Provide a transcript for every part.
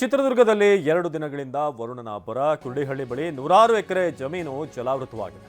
ಚಿತ್ರದುರ್ಗದಲ್ಲಿ ಎರಡು ದಿನಗಳಿಂದ ವರುಣನ ಅಬ್ಬರ ಕುರುಡಿಹಳ್ಳಿ ಬಳಿ ನೂರಾರು ಎಕರೆ ಜಮೀನು ಜಲಾವೃತವಾಗಿದೆ.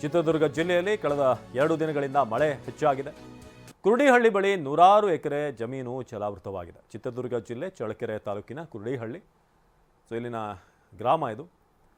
ಚಿತ್ರದುರ್ಗ ಜಿಲ್ಲೆಯಲ್ಲಿ ಕಳೆದ ಎರಡು ದಿನಗಳಿಂದ ಮಳೆ ಹೆಚ್ಚಾಗಿದೆ. ಕುರುಡಿಹಳ್ಳಿ ಬಳಿ ನೂರಾರು ಎಕರೆ ಜಮೀನು ಜಲಾವೃತವಾಗಿದೆ. ಚಿತ್ರದುರ್ಗ ಜಿಲ್ಲೆ ಚಳಕೆರೆ ತಾಲೂಕಿನ ಕುರುಡಿಹಳ್ಳಿ ಸೊ, ಇಲ್ಲಿನ ಗ್ರಾಮ ಇದು.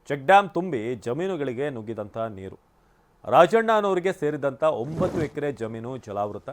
ಚೆಕ್ ಡ್ಯಾಮ್ ತುಂಬಿ ಜಮೀನುಗಳಿಗೆ ನುಗ್ಗಿದಂಥ ನೀರು. ರಾಜಣ್ಣ ಅನ್ನೋರಿಗೆ ಸೇರಿದಂಥ ಒಂಬತ್ತು ಎಕರೆ ಜಮೀನು ಜಲಾವೃತ,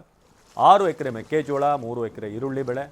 ಆರು ಎಕರೆ ಮೆಕ್ಕೆಜೋಳ, ಮೂರು ಎಕರೆ ಈರುಳ್ಳಿ ಬೆಳೆ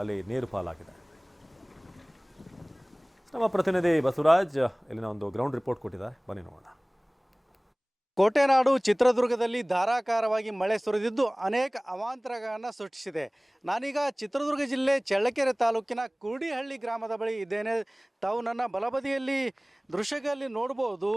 ಅಲ್ಲಿ ನೀರು ಪಾಲಾಗಿದೆ. ನಮ್ಮ ಪ್ರತಿನಿಧಿ ಬಸವರಾಜ್, ಇಲ್ಲಿನ ಒಂದು ಗ್ರೌಂಡ್ ರಿಪೋರ್ಟ್ ಕೊಟ್ಟಿದ್ದಾರೆ. ಬನ್ನಿ ನೋಡೋಣ. ಕೋಟೆನಾಡು ಚಿತ್ರದುರ್ಗದಲ್ಲಿ ಧಾರಾಕಾರವಾಗಿ ಮಳೆ ಸುರಿದಿದ್ದು ಅನೇಕ ಅವಾಂತರಗಳನ್ನು ಸೃಷ್ಟಿಸಿದೆ. ನಾನೀಗ ಚಿತ್ರದುರ್ಗ ಜಿಲ್ಲೆ ಚಳ್ಳಕೆರೆ ತಾಲೂಕಿನ ಕುರುಡಿಹಳ್ಳಿ ಗ್ರಾಮದ ಬಳಿ ಇದ್ದೇನೆ. ತಾವು ನನ್ನ ಬಲಬದಿಯಲ್ಲಿ ದೃಶ್ಯಗಳಲ್ಲಿ ನೋಡ್ಬೋದು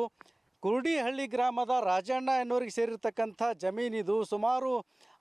ಕುರುಡಿಹಳ್ಳಿ ಗ್ರಾಮದ ರಾಜಣ್ಣ ಎನ್ನುವರಿಗೆ ಸೇರಿರ್ತಕ್ಕಂಥ ಜಮೀನಿದು ಸುಮಾರು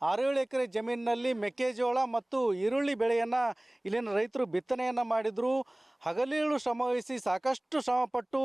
ಆರೇಳು ಎಕರೆ ಜಮೀನಿನಲ್ಲಿ ಮೆಕ್ಕೆಜೋಳ ಮತ್ತು ಈರುಳ್ಳಿ ಬೆಳೆಯನ್ನು ಇಲ್ಲಿನ ರೈತರು ಬಿತ್ತನೆಯನ್ನು ಮಾಡಿದರು. ಹಗಲಿರುಳು ಶ್ರಮವಹಿಸಿ ಸಾಕಷ್ಟು ಶ್ರಮಪಟ್ಟು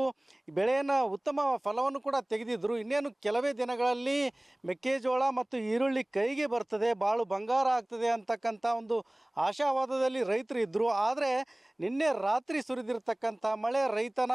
ಬೆಳೆಯನ್ನು ಉತ್ತಮ ಫಲವನ್ನು ಕೂಡ ತೆಗೆದಿದ್ದರು ಇನ್ನೇನು ಕೆಲವೇ ದಿನಗಳಲ್ಲಿ ಮೆಕ್ಕೆಜೋಳ ಮತ್ತು ಈರುಳ್ಳಿ ಕೈಗೆ ಬರ್ತದೆ, ಬಾಳು ಬಂಗಾರ ಆಗ್ತದೆ ಅಂತಕ್ಕಂಥ ಒಂದು ಆಶಾವಾದದಲ್ಲಿ ರೈತರು ಇದ್ದರು ಆದರೆ ನಿನ್ನೆ ರಾತ್ರಿ ಸುರಿದಿರ್ತಕ್ಕಂಥ ಮಳೆ ರೈತನ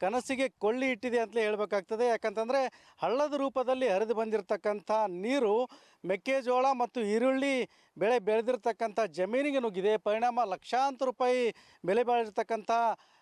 ಕನಸಿಗೆ ಕೊಳ್ಳಿ ಇಟ್ಟಿದೆ ಅಂತಲೇ ಹೇಳಬೇಕಾಗ್ತದೆ. ಯಾಕಂತಂದರೆ ಹಳ್ಳದ ರೂಪದಲ್ಲಿ ಹರಿದು ಬಂದಿರತಕ್ಕಂಥ ನೀರು, ಮೆಕ್ಕೆಜೋಳ ಮತ್ತು ಈರುಳ್ಳಿ ಬೆಳೆ ಬೆಳೆದಿರ್ತಕ್ಕಂಥ ಜಮೀನಿಗೆ ನುಗ್ಗಿದೆ. ಪರಿಣಾಮ ಲಕ್ಷಾಂತರ ರೂಪಾಯಿ ಬೆಲೆ ಬಾಳಿರ್ತಕ್ಕಂಥ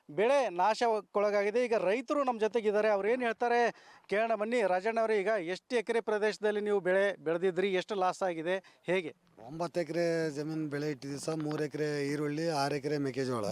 ಬೆಳೆ ನಾಶಕ್ಕೊಳಗಾಗಿದೆ. ಈಗ ರೈತರು ನಮ್ಮ ಜೊತೆಗಿದ್ದಾರೆ. ಅವ್ರು ಏನು ಹೇಳ್ತಾರೆ? ಕೇಳೋಣ ಬನ್ನಿ. ರಾಜಣ್ಣ ಅವರೇ, ಈಗ ಎಷ್ಟು ಎಕರೆ ಪ್ರದೇಶದಲ್ಲಿ ನೀವು ಬೆಳೆ ಬೆಳೆದಿದ್ರಿ? ಎಷ್ಟು ಲಾಸ್ ಆಗಿದೆ? ಹೇಗೆ? ಒಂಬತ್ತು ಎಕರೆ ಜಮೀನು ಬೆಳೆ ಇಟ್ಟಿದ್ದೀವಿ ಸರ್. ಮೂರು ಎಕರೆ ಈರುಳ್ಳಿ, ಆರು ಎಕರೆ ಮೆಕ್ಕೆಜೋಳ.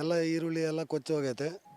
ಎಲ್ಲ ಈರುಳ್ಳಿ ಎಲ್ಲ ಕೊಚ್ಚಿ ಹೋಗೈತೆ.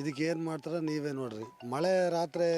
ಇದಕ್ಕೆ ಏನು ಮಾಡ್ತಾರೆ ನೀವೇ ನೋಡ್ರಿ. ಮಳೆ ರಾತ್ರಿ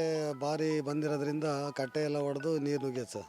ಭಾರಿ ಬಂದಿರೋದ್ರಿಂದ ಕಟ್ಟೆ ಎಲ್ಲ ಹೊಡೆದು ನೀರು ನುಗ್ಗೈತೆ ಸರ್.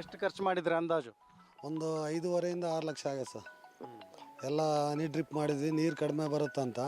ಎಷ್ಟು ಖರ್ಚು ಮಾಡಿದ್ರೆ ಅಂದಾಜು? ಒಂದು ಐದೂವರೆಯಿಂದ ಆರು ಲಕ್ಷ ಆಗೈತೆ ಸರ್. ಎಲ್ಲ ಹನಿ ಡ್ರಿಪ್ ಮಾಡಿದ್ವಿ ನೀರು ಕಡಿಮೆ ಬರುತ್ತಂತ.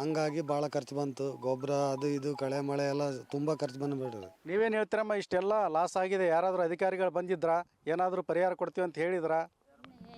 ಹಂಗಾಗಿ ಭಾಳ ಖರ್ಚು ಬಂತು. ಗೊಬ್ಬರ ಅದು ಇದು ಕಳೆ ಮಳೆ ಎಲ್ಲ ತುಂಬ ಖರ್ಚು ಬಂದುಬಿಟ್ರಿ ನೀವೇನು ಹೇಳ್ತೀರಮ್ಮ ಇಷ್ಟೆಲ್ಲ ಲಾಸ್ ಆಗಿದೆ. ಯಾರಾದರೂ ಅಧಿಕಾರಿಗಳು ಬಂದಿದ್ರಾ? ಏನಾದರೂ ಪರಿಹಾರ ಕೊಡ್ತೀವಿ ಅಂತ ಹೇಳಿದ್ರಾ?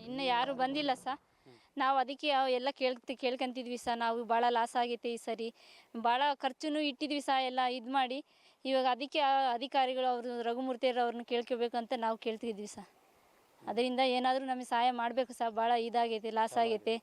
ಇನ್ನು ಯಾರು ಬಂದಿಲ್ಲ ಸ ನಾವು ಅದಕ್ಕೆ ಎಲ್ಲ ಕೇಳ್ತಿ ಕೇಳ್ಕೊಂತಿದ್ವಿ ಸರ್ ನಾವು ಭಾಳ ಲಾಸ್ ಆಗೈತೆ ಈ ಸರಿ. ಭಾಳ ಖರ್ಚುನು ಇಟ್ಟಿದ್ವಿ ಸಹ ಎಲ್ಲ ಇದು ಮಾಡಿ. ಇವಾಗ ಅದಕ್ಕೆ ಅಧಿಕಾರಿಗಳು ಅವರು ರಘುಮೂರ್ತಿಯವ್ರು ಅವ್ರನ್ನ ಕೇಳ್ಕೋಬೇಕಂತ ನಾವು ಕೇಳ್ತಿದ್ವಿ ಸರ್ ಅದರಿಂದ ಏನಾದರೂ ನಮಗೆ ಸಹಾಯ ಮಾಡಬೇಕು ಸರ್ ಭಾಳ ಇದಾಗೈತೆ ಲಾಸ್ ಆಗೈತೆ.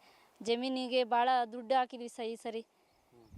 ಜಮೀನಿಗೆ ಭಾಳ ದುಡ್ಡು ಹಾಕಿದ್ವಿ ಸರ್ ಈ ಸರಿ.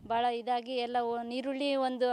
ಭಾಳ ಇದಾಗಿ ಎಲ್ಲ ನೀರುಳ್ಳಿ ಒಂದು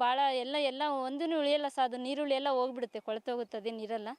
ಭಾಳ ಎಲ್ಲ ಎಲ್ಲ ಒಂದೂ ಉಳಿಯಲ್ಲ ಸರ್ ಅದು ನೀರುಳ್ಳಿ ಎಲ್ಲ ಹೋಗ್ಬಿಡುತ್ತೆ ಕೊಳೆತೋಗುತ್ತೆ ಅದೇನು ನೀರೆಲ್ಲ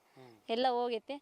ಎಲ್ಲ ಹೋಗೈತೆ.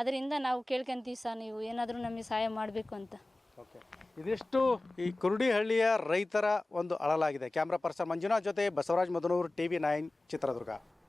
ಅದರಿಂದ ನಾವು ಕೇಳ್ಕೊಂತೀವಿ ಸರ್ ನೀವು ಏನಾದರೂ ನಮಗೆ ಸಹಾಯ ಮಾಡಬೇಕು ಅಂತ. ಓಕೆ. ಇದಿಷ್ಟು ಈ ಕುರುಡಿಹಳ್ಳಿಯ ರೈತರ ಒಂದು ಅಳಲಾಗಿದೆ. ಕ್ಯಾಮ್ರಾ ಪರ್ಸನ್ ಮಂಜುನಾಥ್ ಜೊತೆ Basavaraj Madanur T V nine, Chitradurga.